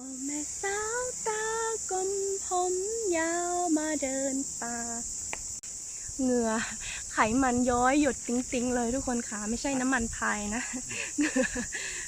โอ้แม่สาวตากลมผมยาวมาเดินป่า เหงื่อไขมันย้อยหยดติ้งๆ เลยทุกคนค่ะ ไม่ใช่น้ำมันพายนะ เหงื่อ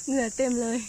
เหงื่อเต็มเลย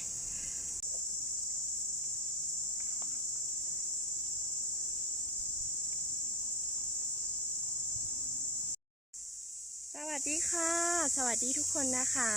สวัสดีค่ะ สวัสดีทุกคนนะคะ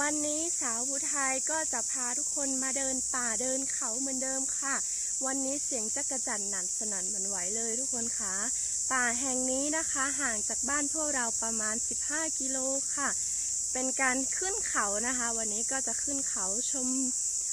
วันนี้สาวผู้ไทยก็จะพาทุกคนมาเดินป่าเดินเขาเหมือนเดิมค่ะ วันนี้เสียงจักระจันหนันสนั่นมันไหวเลยทุกคนค่ะ ป่าแห่งนี้นะคะห่างจากบ้านพวกเราประมาณ 15 กิโลค่ะ เป็นการขึ้นเขานะคะ วันนี้ก็จะขึ้นเขาชม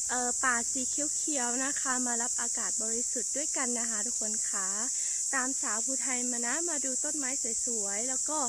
เออป่าสีเขียวๆนะคะ มารับอากาศบริสุทธิ์ด้วยกันนะคะ ทุกคนค่ะตามสาวผู้ไทยมานะมาดูต้นไม้สวยๆแล้วก็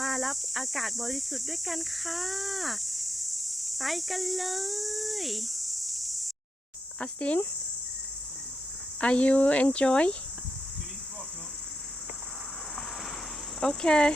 มารับอากาศบริสุทธิ์ด้วยกันค่ะ ไปกันเลย Austin are you enjoy okay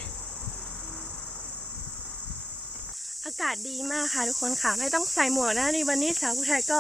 อากาศดีมากค่ะทุกคนค่ะ ไม่ต้องใส่หมวกนะในวันนี้สาวผู้ไทยก็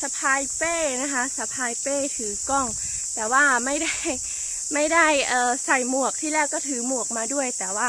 สะพายเป้นะคะสะพายเป้ถือกล้อง แต่ว่าไม่ได้ไม่ได้เออใส่หมวกที่แรกก็ถือหมวกมาด้วย แต่ว่า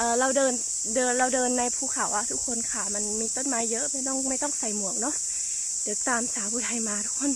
เออเราเดินเดินเราเดินในภูเขาอะทุกคนค่ะ มันมีต้นไม้เยอะไม่ต้องไม่ต้องใส่หมวกเนาะเดี๋ยวตามสาวผู้ไทยมาทุกคน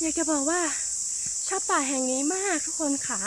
อยากจะบอกว่าชอบป่าแห่งนี้มากทุกคนค่ะ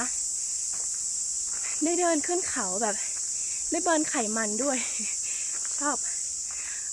ได้เดินขึ้นเขาแบบ ได้เบิร์นไขมันด้วย ชอบ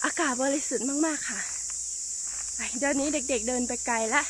อากาศบริสุทธิ์มากๆค่ะไปเดี๋ยวนี้เด็กๆเดินไปไกลละ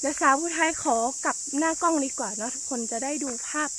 เดี๋ยวสาวผู้ไทยขอกลับหน้ากล้องดีกว่าเนาะทุกคนจะได้ดูภาพ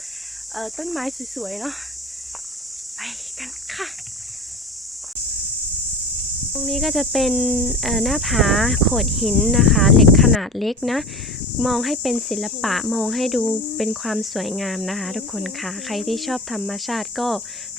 ต้นไม้สวยๆเนาะไปกันค่ะ ตรงนี้ก็จะเป็นหน้าผาโขดหินนะคะ เหล็กขนาดเล็กนะ มองให้เป็นศิลปะมองให้ดูเป็นความสวยงามนะคะ ทุกคนค่ะใครที่ชอบธรรมชาติก็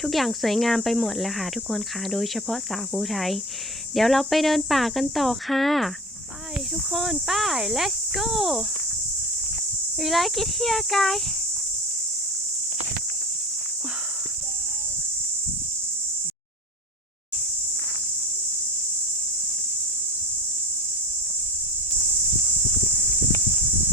ทุกอย่างสวยงามไปหมดเลยค่ะ ทุกคนค่ะโดยเฉพาะสาวภูไทย เดี๋ยวเราไปเดินป่ากันต่อค่ะ ไปทุกคนไป let's go you like it here guy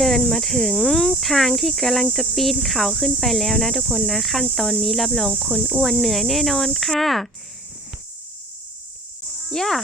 เดินมาถึงทางที่กำลังจะปีนเขาขึ้นไปแล้วนะทุกคนนะ ขั้นตอนนี้รับรองคนอ้วนเหนื่อยแน่นอนค่ะ yeah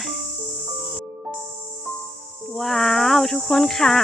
ว้าว ทุกคนค่ะ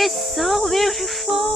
it's so beautiful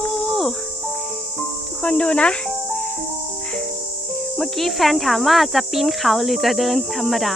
ทุกคนดูนะ เมื่อกี้แฟนถามว่าจะปีนเขาหรือจะเดินธรรมดา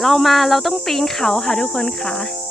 เรามาเราต้องปีนเขาค่ะทุกคนค่ะ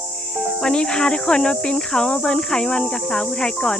วันนี้พาทุกคนมาปีนเขามาเบิร์นไขมันกับสาวผู้ไทยก่อน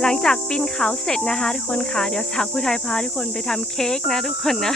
หลังจากปีนเขาเสร็จนะคะ ทุกคนค่ะเดี๋ยวสาวผู้ไทยพาทุกคนไปทำเค้กนะทุกคนนะ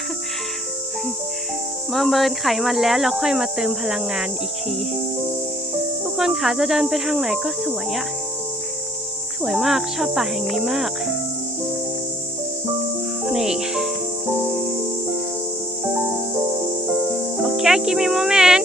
มาเบิร์นไขมันแล้วเราค่อยมาเติมพลังงานอีกที ทุกคนค่ะจะเดินไปทางไหนก็สวยอะสวยมากชอบป่าแห่งนี้มากนี่โอเค give me a moment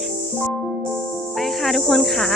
ค่ะทุกคนค่ะ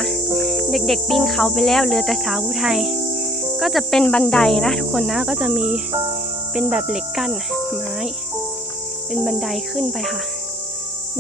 เด็กๆปีนเขาไปแล้วเหลือแต่สาวผู้ไทย ก็จะเป็นบันไดนะทุกคนนะก็จะมีเป็นแบบเหล็กกั้นไม้ เป็นบันไดขึ้นไปค่ะ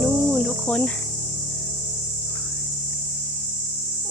นู่นทุกคน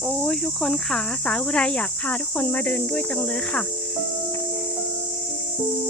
โอ้ยทุกคนค่ะสาวอุทัยอยากพาทุกคนมาเดินด้วยจังเลยค่ะ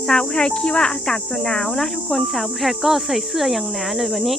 สาวอุทัยคิดว่าอากาศจะหนาวนะ ทุกคนสาวอุทัยก็ใส่เสื้ออย่างหนาเลยวันนี้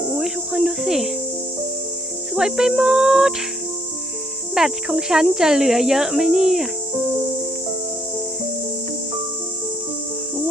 อุ้ยทุกคนดูสิ วยไปหมด แบตของฉันจะเหลือเยอะไหมเนี่ย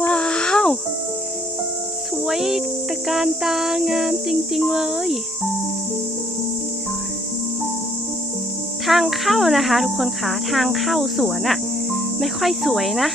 ว้าว สวยตะการตางามจริง ๆ เลย ทางเข้านะคะ ทุกคนคะทางเข้าสวนอะไม่ค่อยสวยนะ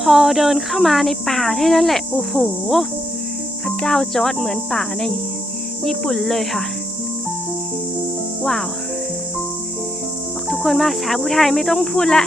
พอเดินเข้ามาในป่าเท่านั้นแหละ โอ้โห พระเจ้าจอร์ดเหมือนป่าในญี่ปุ่นเลยค่ะ ว้าว บอกทุกคนว่าสาวผู้ไทยไม่ต้องพูดละ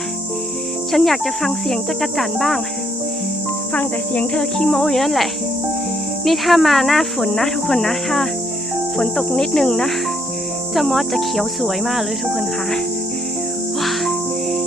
ฉันอยากจะฟังเสียงจักรจันบ้าง ฟังแต่เสียงเธอขี้โม้อยู่นั่นแหละ นี่ถ้ามาหน้าฝนนะ ทุกคนนะ ถ้าฝนตกนิดนึงนะเจ้ามอสจะเขียวสวยมากเลยทุกคนคะว้า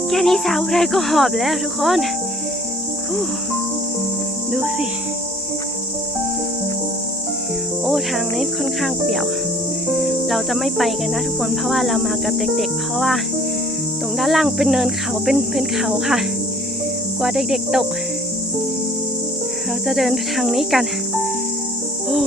แค่นี้สาวไทยก็หอบแล้วทุกคนดูสิ โอ้ทางนี้ค่อนข้างเปี่ยว เราจะไม่ไปกันนะทุกคนเพราะว่าเรามากับเด็ก ๆ เพราะว่าตรงด้านล่างเป็นเนินเขาเป็นเป็นเขาค่ะ กว่าเด็กๆตก เราจะเดินไปทางนี้กันโอ้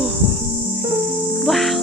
ว้าว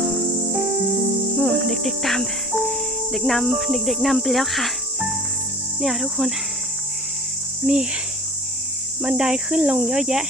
นู่นเด็กๆตาม เด็กนำเด็กๆนำไปแล้วค่ะ เนี่ยทุกคนมีบันไดขึ้นลงเยอะแยะ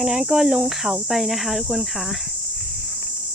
ทางนั้นก็ลงเขาไปนะคะทุกคนค่ะ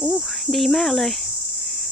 อู้ดีมากเลย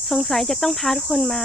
สงสัยจะต้องพาทุกคนมา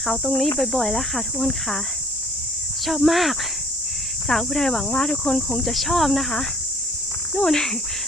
เขาตรงนี้บ่อยๆแล้วค่ะทุกคนค่ะ ชอบมาก สาวผู้ไทยหวังว่าทุกคนคงจะชอบนะคะนู่น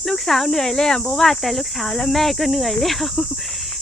ลูกสาวเหนื่อยแล้วเพราะว่าแต่ลูกสาวและแม่ก็เหนื่อยแล้ว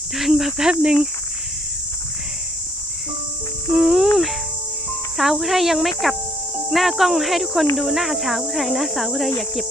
เดินมาแป๊บหนึ่งอืมสาวผู้ไทยยังไม่กลับหน้ากล้องให้ทุกคนดูหน้าสาวผู้ไทยนะ สาวผู้ไทยอยากเก็บ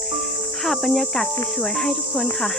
ภาพบรรยากาศสวยๆให้ทุกคนค่ะ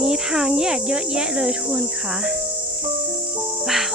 มีทางแยกเยอะแยะเลยทุกคนค่ะว้าว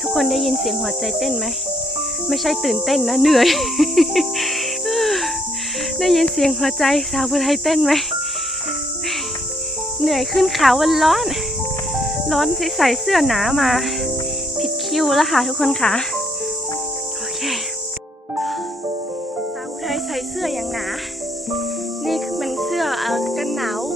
ทุกคนได้ยินเสียงหัวใจเต้นไหมไม่ใช่ตื่นเต้นนะเหนื่อย ได้ยินเสียงหัวใจสาวผู้ไทยเต้นไหมเหนื่อยขึ้นขาวันร้อน ร้อนที่ใส่เสื้อหนามา ผิดคิวแล้วค่ะทุกคนค่ะ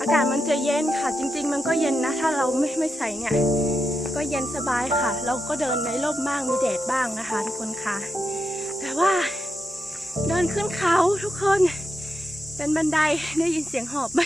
อากาศมันจะเย็นค่ะ จริง ๆ มันก็เย็นนะ ถ้าเราไม่ไม่ใส่เนี่ย ก็เย็นสบายค่ะ เราก็เดินในร่มบ้างมีแดดบ้างนะคะ ทุกคนค่ะ แต่ว่าเดินขึ้นเขาทุกคน เป็นบันไดได้ยินเสียงหอบไหม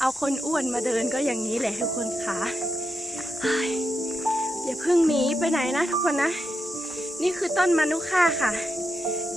เอาคนอ้วนมาเดินก็อย่างนี้แหละทุกคนค่ะอย่าเพิ่งหนีไปไหนนะทุกคนนะ นี่คือต้นมนุค่าค่ะ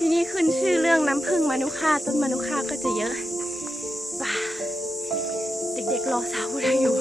ที่นี่ขึ้นชื่อเรื่องน้ำผึ้งมนุค่าต้นมนุค่าก็จะเยอะว้าเด็กๆรอสาวไรอยู่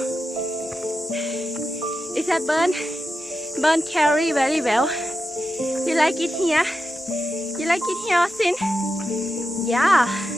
Is that burn? Burn carry very well. You like it here? You like it here, Austin? Yeah.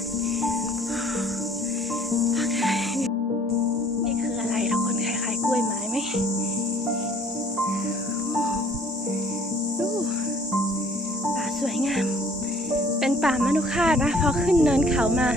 ามนุค่านะ พอขึ้นเนินเขามา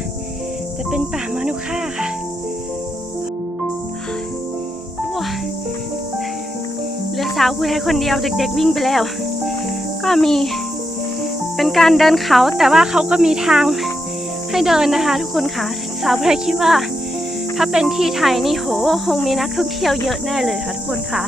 จะเป็นป่ามนุค่าค่ะว้าเหลือสาวผู้ไทยคนเดียวเด็กๆวิ่งไปแล้ว ก็มีเป็นการเดินเขาแต่ว่าเขาก็มีทางให้เดินนะคะ ทุกคนค่ะ สาวผู้ไทยคิดว่า ถ้าเป็นที่ไทยนี่โหคงมีนักท่องเที่ยวเยอะแน่เลยค่ะทุกคนค่ะ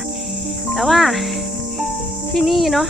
แต่ว่าที่นี่เนาะ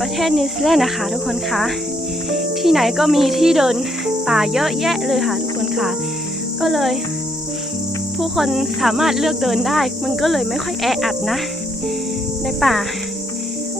ประเทศนิวซีแลนด์นะคะทุกคนค่ะ ที่ไหนก็มีที่เดินป่าเยอะแยะเลยค่ะทุกคนค่ะ ก็เลย ผู้คนสามารถเลือกเดินได้ มันก็เลยไม่ค่อยแออัดนะ ในป่า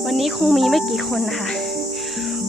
วันนี้คงมีไม่กี่คนนะคะ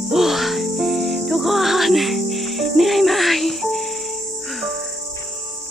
โอ้ทุกคนเหนื่อยไหม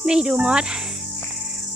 นี่ดูมอส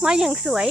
มอสอย่างสวย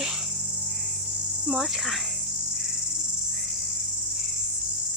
มอสค่ะ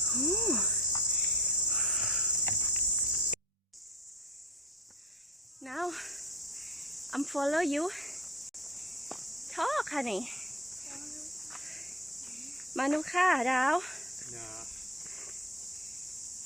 โอ้ Now I'm follow you talk honey มานุค่าดาว Nah,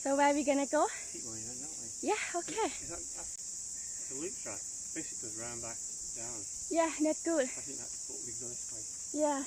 so where we gonna go keep going in, don't we? yeah okay Is that, that's the loop track? Basically goes round back down. yeah that's good I think that's what we go this way. yeah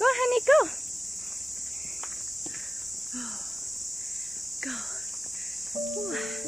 go honey go go อู้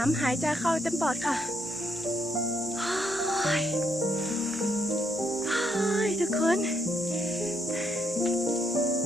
ามหายใจเข้าเต็มปอดค่ะเฮ้ยเฮ้ยทุกคน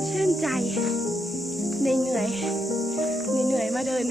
ชื่นใจ ในเหนื่อยในเหนื่อยมาเดิน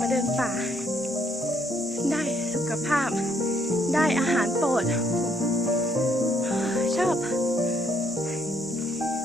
มาเดินป่า ได้สุขภาพ ได้อาหารโปรด ชอบ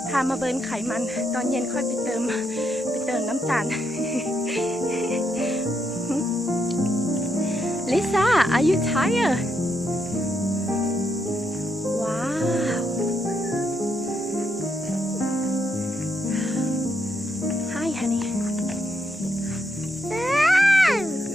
พามาเบิร์นไขมัน ตอนเย็นค่อยไปเติม ไปเติมน้ำตาล Lisa, are you tired? Wow. Hi, honey.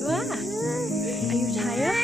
Wow. Are you tired?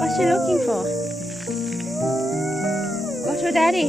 What's she looking for? Go to daddy.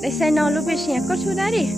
They say no, Lucretia. Go to daddy.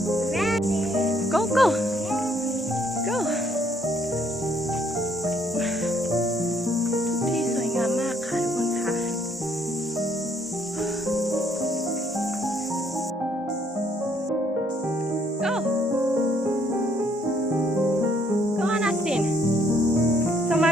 Go, go.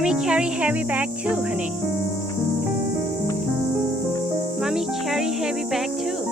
Mommy carry heavy bag too, honey. Mommy carry heavy bag too.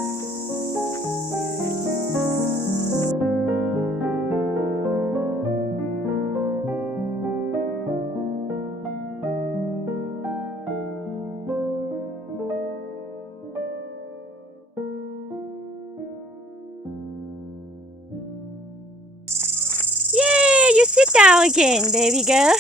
Yay, you sit down again, baby girl.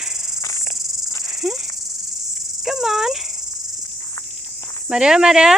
มาเด้อ มาเด้อ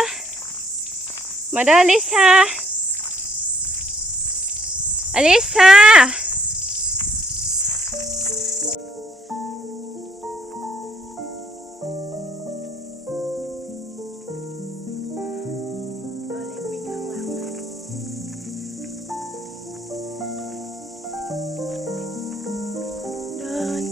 มาเด้อลิซาอลิซา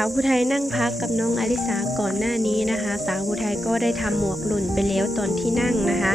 าวผู้ไทยนั่งพักกับน้องอลิสาก่อนหน้านี้นะคะ สาวผู้ไทยก็ได้ทำหมวกหล่นไปแล้วตอนที่นั่งนะคะ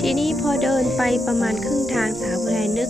ทีนี้พอเดินไปประมาณครึ่งทางสาวผู้ไทยนึก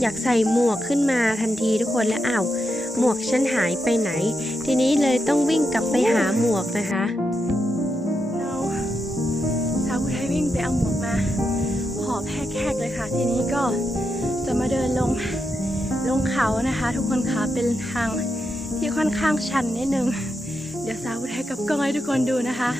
อยากใส่หมวกขึ้นมาทันทีทุกคนแล้วอ้าวหมวกฉันหายไปไหน ทีนี้เลยต้องวิ่งกลับไปหาหมวกนะคะเราสาวผู้ไทยวิ่งไปเอาหมวกมาหอบแหกๆเลยค่ะ ทีนี้ก็จะมาเดินลงลงเขานะคะ ทุกคนคะเป็นทาง ที่ค่อนข้างชันนิดนึง เดี๋ยวสาวไทยกับกล้องให้ทุกคนดูนะคะ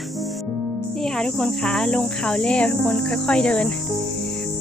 นี่ค่ะทุกคนค่ะลงเขาแล้วทุกคนค่อย ๆเดิน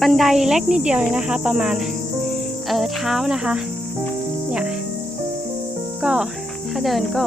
บันไดเล็กนิดเดียวเลยนะคะ ประมาณเออเท้านะคะ เนี่ย ก็ถ้าเดินก็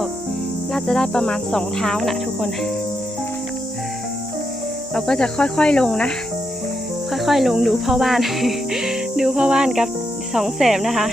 น่าจะได้ประมาณสองเท้านะทุกคน เราก็จะค่อยๆลงนะ ค่อยๆลงดูพ่อบ้าน ดูพ่อบ้านกับสองแสบนะคะ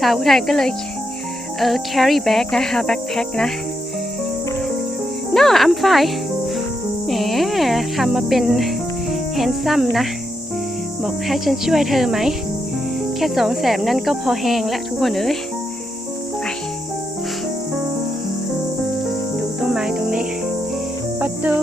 สาวผู้ไทยก็เลย เออ carry bag นะคะ backpack นะ no I'm fine แหมทำมาเป็น handsome นะ บอกให้ฉันช่วยเธอไหม แค่สองแสบนั่นก็พอแหงแล้วทุกคนเอ้ย ไป ดูต้นไม้ตรงนี้ ประตู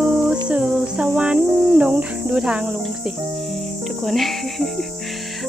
สู่สวรรค์ลงดูทางลงสิ ทุกคน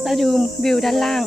แล้วดูวิวด้านล่าง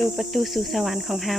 ดูประตูสู่สวรรค์ของเฮา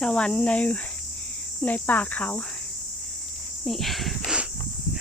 สวรรค์ในในป่าเขา นี่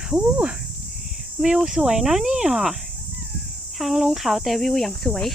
หูวิวสวยนะเนี่ย ทางลงเขาแต่วิวอย่างสวย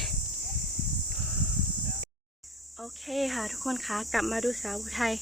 โอเคค่ะทุกคนคะกลับมาดูสาวผู้ไทย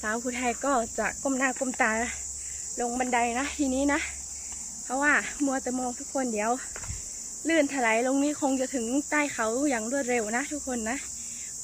สาวผู้ไทยก็จะก้มหน้าก้มตาลงบันไดนะทีนี้นะ เพราะว่ามัวแต่มองทุกคนเดี๋ยว ลื่นถลายลงนี้คงจะถึงใต้เขาอย่างรวดเร็วนะทุกคนนะ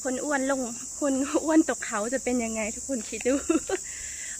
คนอ้วนลง คนอ้วนตกเขาจะเป็นยังไงทุกคนคิดดู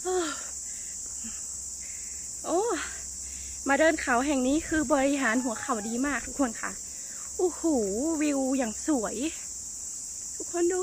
โอ้โอมาเดินเขาแห่งนี้คือบริหารหัวเขาดีมากทุกคนค่ะโอ้โหวิวอย่างสวย ทุกคนดู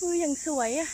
วิวอย่างสวยอะ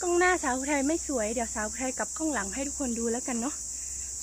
กล้องหน้าสาวไทยไม่สวย เดี๋ยวสาวไทยกลับกล้องหลังให้ทุกคนดูแล้วกันเนาะ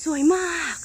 สวยมาก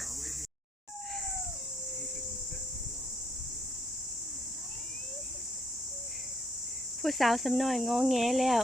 ผู้สาวสำน้อยงอแงแล้ว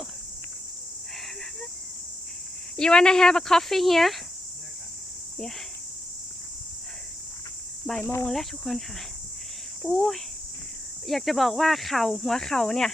You wanna have a coffee here? Yeah บ่ายโมงแล้วทุกคนค่ะอุ้ยอยากจะบอกว่าเข่าหัวเข่าเนี่ย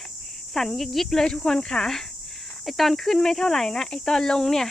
สั่นยิกๆเลยทุกคนค่ะ ไอตอนขึ้นไม่เท่าไหร่นะ ไอตอนลงเนี่ย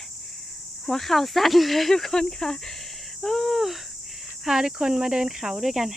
หัวเข่าสั่นเลยทุกคนค่ะพาทุกคนมาเดินเขาด้วยกัน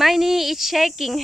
My knee is shaking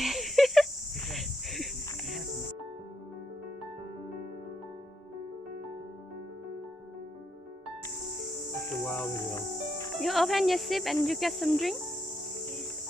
open your zip and you get some drink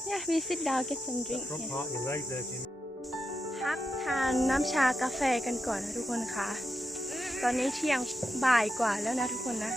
Yeah we sit down get some drink Front here. part of your leg there, Jimmy. พักทานน้ำชากาแฟกันก่อนนะทุกคนค่ะตอนนี้เที่ยงบ่ายกว่าแล้วนะทุกคนนะ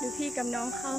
ดูพี่กับน้องเขา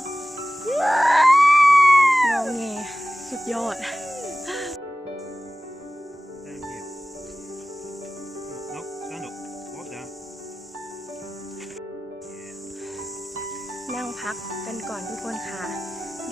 งอแงสุดยอด พักกันก่อนทุกคนค่ะ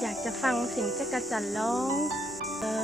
อยากจะฟังเสียงจักรจันร้องเออ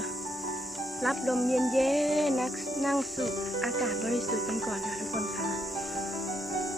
รับลมเย็นๆนักนั่งสูบอากาศบริสุทธิ์กันก่อนค่ะทุกคนค่ะ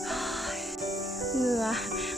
เฮ้ยเหงื่อ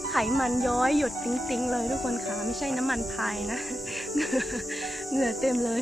ไขมันย้อยหยดติ้งๆเลยทุกคนค่ะ ไม่ใช่น้ำมันพายนะเหงื่อเต็มเลย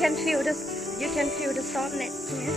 can feel the you can feel the softness here.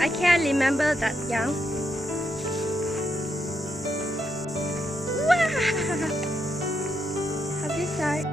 I can't remember that young. Wow! Happy side.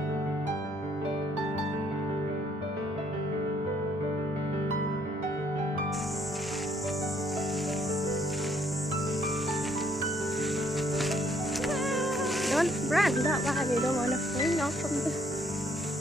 Don't run that why we don't want to fall off from the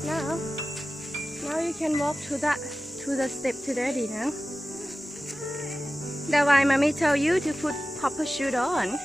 now. Now you can walk to that to the step to ready now. That's why mommy tell you to put proper shoe on.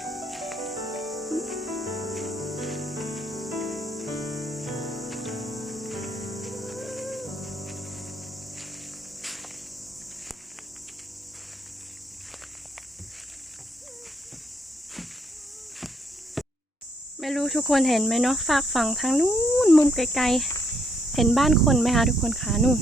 ทุกคนเห็นไหมเนาะฝากฝั่งทางนู้นมุมไกลๆ เห็นบ้านคนไหมคะทุกคนขานู่น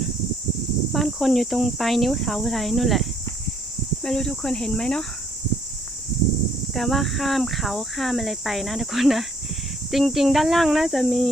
บ้านคนอยู่ตรงปลายนิ้วเสาไทนู่นแหละ ไม่รู้ทุกคนเห็นไหมเนาะแต่ว่าข้ามเขาข้ามอะไรไปนะทุกคนนะ จริง ๆ ด้านล่างน่าจะมี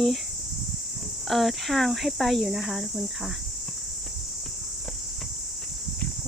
เอ่อทางให้ไปอยู่นะคะทุกคนค่ะ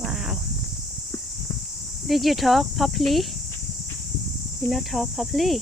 ว้าว Did you talk properly? You not talk properly?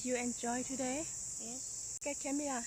Did you enjoy today? Yes. Get camera.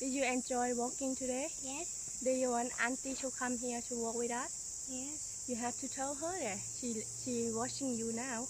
Did you enjoy walking today? Yes. Do you want auntie to come here to walk with us? Yes. You have to tell her that she she watching you now.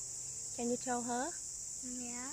Can you tell her? Yeah.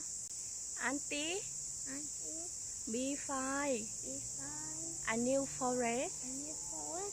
Auntie, Auntie, be fine. be fine. A new forest, And you forward.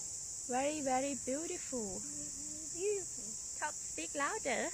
very very beautiful. Very beautiful. Talk, speak louder.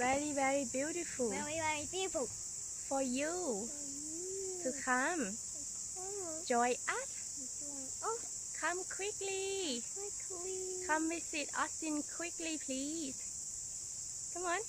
Very very beautiful Very, very beautiful. For you to come. Oh, Join us. oh, Come quickly. quickly. Come visit Austin quickly, please. Come on.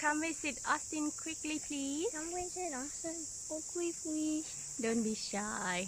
Come visit Austin quickly, please. Come with it, Austin. Oh, quickly. Don't be shy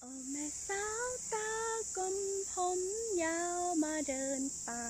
โอ้แม่สาวตากลมผมยาวมาเดินป่า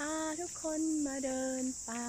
พาทุกคนมาเดินป่า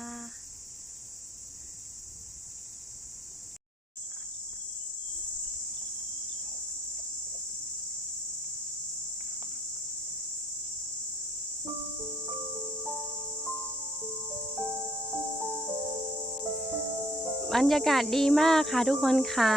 บรรยากาศดีมากค่ะทุกคนค่ะ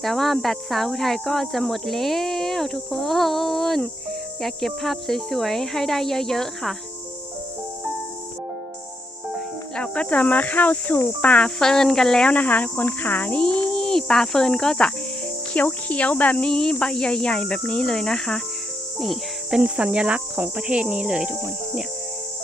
แต่ว่าแบตสาวไทยก็จะหมดแล้วทุกคน อยากเก็บภาพสวยๆ ให้ได้เยอะๆค่ะ ก็จะมาเข้าสู่ป่าเฟิร์นกันแล้วนะคะทุกคนค่ะนี่ป่าเฟิร์นก็จะเขียวๆแบบนี้ใบใหญ่ ๆ แบบนี้เลยนะคะ นี่เป็นสัญลักษณ์ของประเทศนี้เลยทุกคนเนี่ย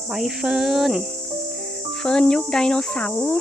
ใบเฟิร์นเฟิร์นยุคไดโนเสาร์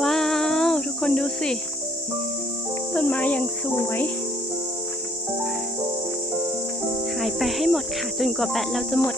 ว้าว ทุกคนดูสิ ต้นไม้อย่างสวยถ่ายไปให้หมดค่ะ จนกว่าแบตเราจะหมด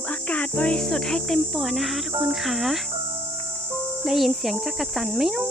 บอากาศบริสุทธิ์ให้เต็มปอดนะคะ ทุกคนคะได้ยินเสียงจักระจันไหมนู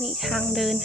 นี่ทางเดิน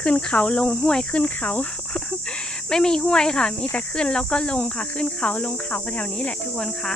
ขึ้นเขาลงห้วยขึ้นเขา ไม่มีห้วยค่ะ มีแต่ขึ้นแล้วก็ลงค่ะ ขึ้นเขาลงเขาแถวนี้แหละทุกคนค่ะ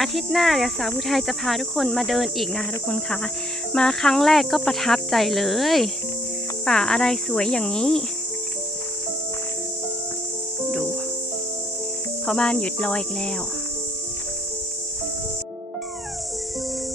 อาทิตย์หน้าเดี๋ยวสาวผู้ไทยจะพาทุกคนมาเดินอีกนะคะทุกคนค่ะมาครั้งแรกก็ประทับใจเลย ป่าอะไรสวยอย่างนี้ พอบ้านหยุดรออีกแล้ว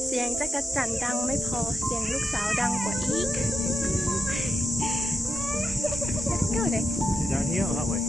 เสียงจักรจันดังไม่พอเสียงลูกสาวดังกว่าอีกก็เลย Down here or that way?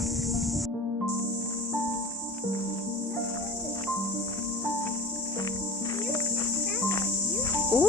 อู้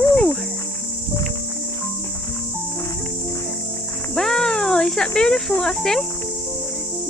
ว้าว is that beautiful Austin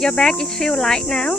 your bag is feel light now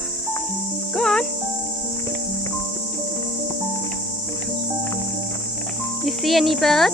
see any bird?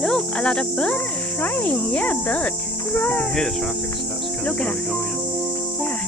Look, a lot of birds flying. Yeah, bird. You hear the traffic, so that's kind Look of at where that. we're going. Yeah.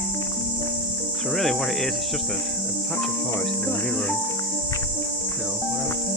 So really what it is, it's just a, a patch of forest in the middle of hill. Whatever.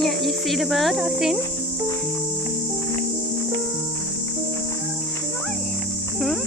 Yeah, you see the bird, Austin? Hmm?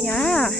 Yeah.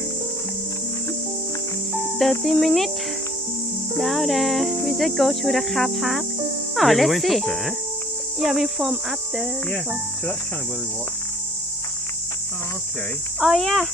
30 minutes down there. We just go to the car park. Oh, Yeah, we let's went see. up there. Yeah, we from up there. Yeah, before. so that's kind of where we walked. Oh, okay. Oh yeah.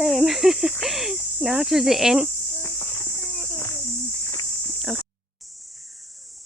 Same. now to the end.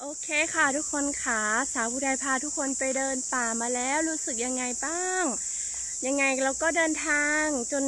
โอเคค่ะทุกคนค่ะ สาวผู้ใดพาทุกคนไปเดินป่ามาแล้วรู้สึกยังไงบ้าง ยังไงเราก็เดินทางจน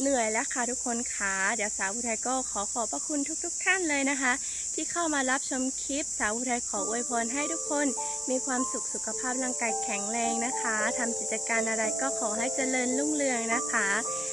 เหนื่อยแล้วค่ะทุกคนค่ะเดี๋ยวสาวผู้ไทยก็ขอขอบพระคุณทุกๆทท่านเลยนะคะ ที่เข้ามารับชมคลิป สาวผู้ไทยขออวยพรให้ทุกคน มีความสุขสุขภาพร่างกายแข็งแรงนะคะทำกิจการอะไรก็ขอให้เจริญรุ่งเรืองนะคะ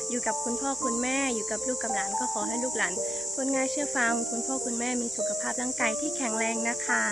อยู่กับคุณพ่อคุณแม่อยู่กับลูกกับหลานก็ขอให้ลูกหลานพูดง่ายเชื่อฟัง คุณพ่อคุณแม่มีสุขภาพร่างกายที่แข็งแรงนะคะ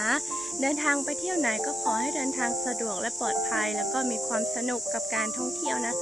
เดินทางไปเที่ยวไหนก็ขอให้เดินทางสะดวกและปลอดภัย แล้วก็มีความสนุกกับการท่องเที่ยวนะคะ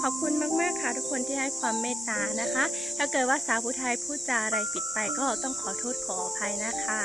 ขอบคุณมากๆค่ะทุกคนที่ให้ความเมตตานะคะ ถ้าเกิดว่าสาวผู้ไทยพูดจาอะไรผิดไปก็ต้องขอโทษขออภัยนะคะ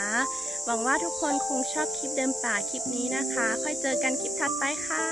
หวังว่าทุกคนคงชอบคลิปเดิมป่าคลิปนี้นะคะ ค่อยเจอกันคลิปถัดไปค่ะ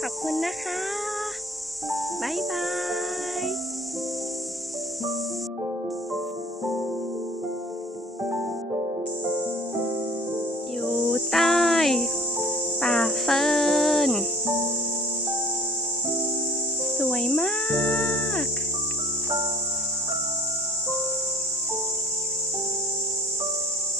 ขอบคุณนะคะบ๊ายบาย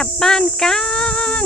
ลับบ้านกัน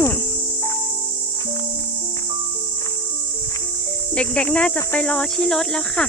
เด็กๆน่าจะไปรอที่รถแล้วค่ะ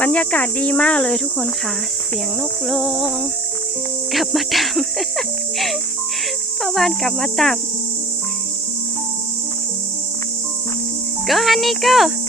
บรรยากาศดีมากเลยทุกคนค่ะ เสียงนกโรงกลับมาตามพ่อบ้านกลับมาตาม Go honey go